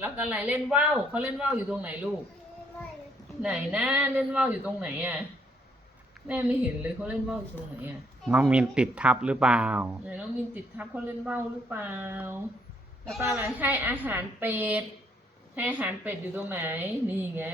แล้วก็อะไรเล่นว่าวเขาเล่นว่าวอยู่ตรงไหนลูก ไหนนะเล่นว่าวอยู่ตรงไหนอะ แม่ไม่เห็นเลยเขาเล่นว่าวอยู่ตรงไหนอะน้องมินติดทับหรือเปล่า ไหนน้องมินติดทับเขาเล่นว่าวหรือเปล่า แล้วก็อะไรให้อาหารเป็ด ให้อาหารเป็ดอยู่ตรงไหน นี่ไง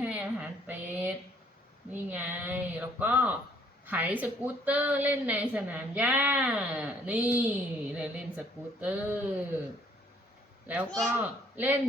ให้อาหารเป็ด นี่ไง แล้วก็ไถสกูตเตอร์เล่นในสนามหญ้า นี่เลยเล่นสกูตเตอร์ แล้วก็เล่น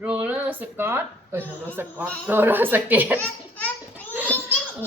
โรลเลอร์สกอตเออโรลเลอร์สกอตโรลเลอร์สเก็ตโอ้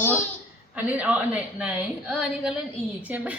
อันนี้เอาอันไหนไหน เอออันนี้ก็เล่นอีกใช่ไหม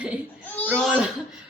โรล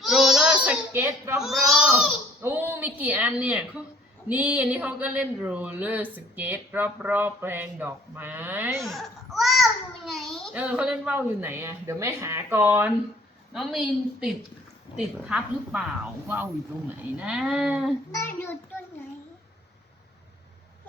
โรลเลอร์สเก็ตรอบรอบๆโอ้มีกี่อันเนี่ยเขานี่อันนี้เขาก็เล่นโรลเลอร์สเก็ตรอบรอบๆแปลงดอกไม้ว้าวอยู่ไหนเออเขาเล่นว่าวอยู่ไหนอะเดี๋ยวแม่หาก่อนน้องมีนติด ติดทับหรือเปล่าว่าวอยู่ตรงไหนนะได้อยู่ตัวไหน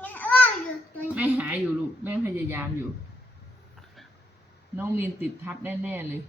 เนี่ยว่าอยู่ตัวไหนแม่หาอยู่ลูกแม่พยายามอยู่ น้องมีนติดทับแน่ๆเลย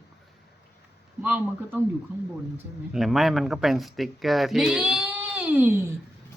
ว่าวมันก็ต้องอยู่ข้างบนใช่ไหมหรือไม่มันก็เป็นสติกเกอร์ที่นี่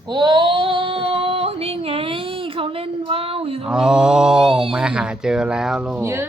โอ้นี่ไงเขาเล่นว่าวอยู่ตรงโอ้นี้แม่หาเจอแล้วลูกเย้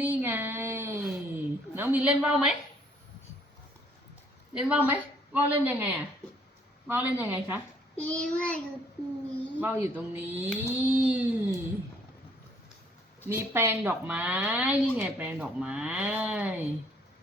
นี่ไง น้องมีเล่นว่าวไหมเล่นว่าวไหมว่าวเล่นยังไงอะว่าวเล่นยังไงคะมีว่าอยู่ตรงนี้ว่าวอยู่ตรงนี้ มีแปลงดอกไม้ นี่ไงแปลงดอกไม้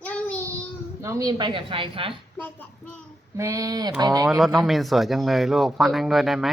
น้องมีน้องมีนไปกับใครคะ มาจากแม่แม่ไปอ๋อไหนกัรถน้องคะมินสวยจังเลยลูกพ่อนั่งด้วยได้ไหม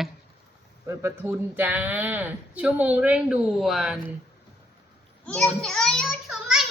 เปิดประทุนจ้า ชั่วโมงเร่งด่วนบยูนทูบยูทูบมัน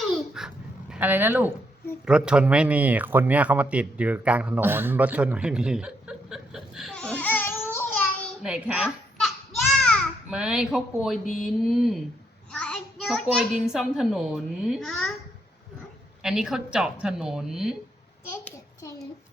อะไรนะลูก รถชนไหม่นี่ คนเนี้ยเขามาติดอยู่กลางถนน รถชนไหม่นี่เออนี่ไหนคะไม่เขาโกยดินเขาโกยดินซ่อมถนน อันนี้เขาเจาะถนน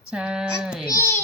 ใช่พี่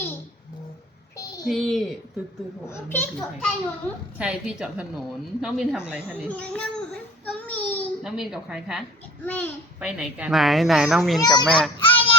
พี่พี่ตืดตืดหัวพี่จุดถนนใช่พี่เจาะถนนน้องมินทำอะไรคะนี่ น้องน้องมีน้องมินกับใครคะ แม่ไปไหนกัน ไหนไหนน้องมินกับแม่อะไร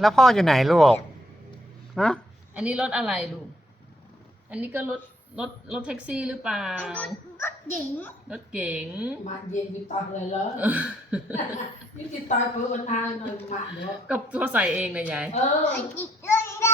แล้วพ่ออยู่ไหนลูกฮะอันนี้รถอะไรลูก อันนี้ก็รถรถรถแท็กซี่หรือเปล่า รถเก๋งรถเก๋งมาเย็นอยู่ตอนเลยเหรอนี่ติดต่อยเพื่อวันทางหน่อยมาเดี๋ยวก็เขาใส่เองนะยายเอออีกเรื่องได้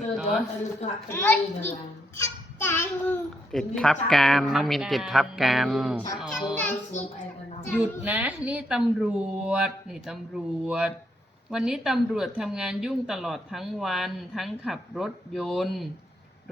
เจอเดี๋ยวจะลึกลักกันเลยนะจังติดทับกันน้องมินติดทับกัน หยุดนะ นี่ตำรวจ นี่ตำรวจ วันนี้ตำรวจทำงานยุ่งตลอดทั้งวัน ทั้งขับรถยนต์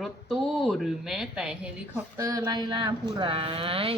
รถตู้หรือแม้แต่เฮลิคอปเตอร์ไล่ล่าผู้ร้าย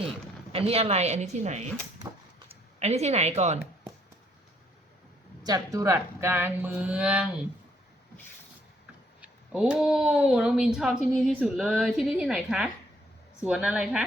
อันนี้อะไร อันนี้ที่ไหน อันนี้ที่ไหนก่อน จัตุรัสกลางเมืองโอ้ น้องมินชอบที่นี่ที่สุดเลย ที่นี่ที่ไหนคะ สวนอะไรคะ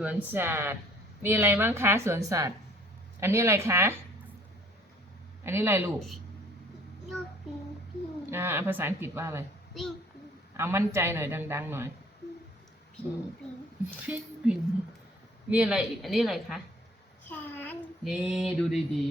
สวนสัตว์มีอะไรบ้างคะสวนสัตว์ อันนี้อะไรคะ อันนี้อะไรลูกลูกปิ้งปิ้งอ่าภาษาอังกฤษว่าอะไรปิ้งเอามั่นใจหน่อยดัง ๆ หน่อยปิ้งปิ้งพิกวินมีอะไรอีกอันนี้อะไรคะฉันนี่ดูดี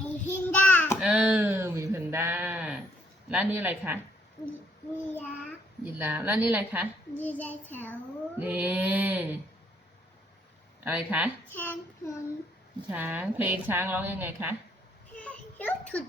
มีพินด้าๆเออ มีแพนด้าแล้วอันนี้อะไรคะ มียา ยีราฟแล้วอันนี้อะไรคะดีใจแถวนี่อะไรคะช้างหุ่นช้างเพลงช้างร้องยังไงคะยุดถุด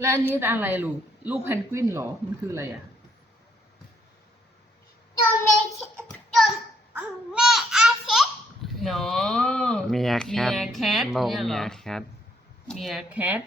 แล้วอันนี้อะไรลูกลูกแพนกวินเหรอมันคืออะไรอะจนแม่จนแม่อาเซ็ตเนาะเมียแคทเมียแคทลูกเนี่ยเหรเมีอยแคทเมียแคท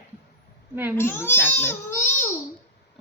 แม่ไม่เห็นรู้จักเลยนี่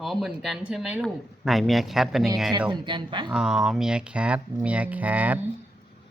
อ๋อเหมือนกันใช่ไหมลูกไหนเมียแคทเป็นยังไงมีแคทลูก เหมือนกันปะอ๋อเมียแคทเมียแคทอืม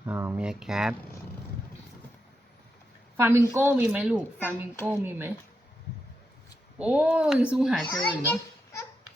อ๋อเมียแคทฟามิงโก้มีไหมลูกฟามิงโก้มีไหมโอ้ยสู้หาเจออยู่เนาะ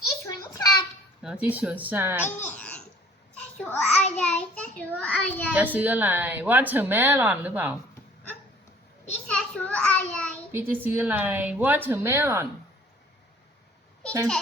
ที่สวนสัตว์เนาะที่สวนสัตอันว์นี้จะซื้ออะไรจะซื้ออะไรจะซื้ออะไรวอเ e อร์เมลอนหรือเปล่าพี่จะซื้ออะไรพี่จะซื้ออะไรวอเ e อร์เมลอน พี่จะ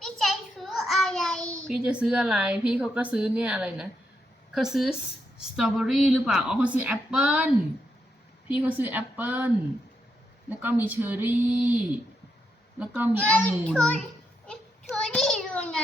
พี่จะซื้ออะไร พี่จะซื้ออะไร พี่เขาก็ซื้อเนี่ยอะไรนะเขาซื้อสตรอเบอรี่หรือเปล่า อ๋อเขาซื้อแอปเปิ้ลพี่เขาซื้อแอปเปิ้ลแล้วก็มีเชอร์รี่ แล้วก็มีองุ่นชูดี้อยู่ไหน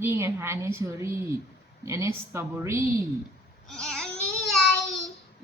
นี่ไงคะ อันนี้เชอร์รี่ อันนี้สตรอเบอรี่ อันนี้อะไร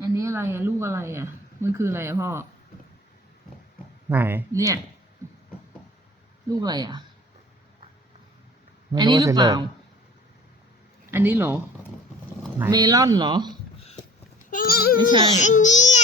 อันนี้อะไรอะลูกอะไรอะมันคืออะไรอะพ่อ ไหน เนี่ย ลูกอะไรอะไม่ อันนี้รู้หรืสิอเปเลล่ายอันนี้เหรอไหนเมลอนเหรอ ไม่ใช่ อันนี้อะไร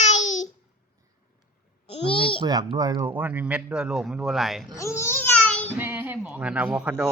อันมันนี้มีเปลือกด้วยลูกว่ามันมีเม็ดด้วยลูกไม่รู้อะไร อันนี้อะไรแม่ให้บอกเหมือนอะโวคาโด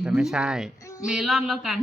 แต่ไม่ใช่ เมลอนแล้วกัน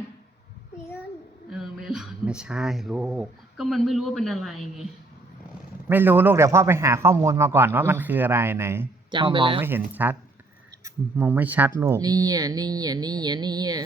เรื่องเออ เมลอน ไม่ใช่ลูก ก็มันไม่รู้ว่าเป็นอะไรไง ไม่รู้ลูกเดี๋ยวพ่อไปหาข้อมูลมาก่อนว่ามันคืออะไรไหนจำพ่อไปมองแล้วไม่เห็นชัด มองไม่ชัดลูกนี่อะนี่อะนี่อะนี่อะ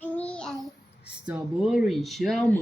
อันนี้อะไรสตรอเบอรี่เชื่อไหม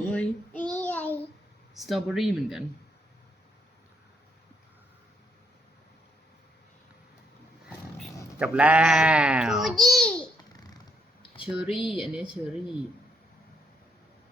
อันนี้อะไรสตรอเบอรี่เหมือนกัน จบแล้วชูดี้เชอร์รี่ อันนี้เชอร์รี่อ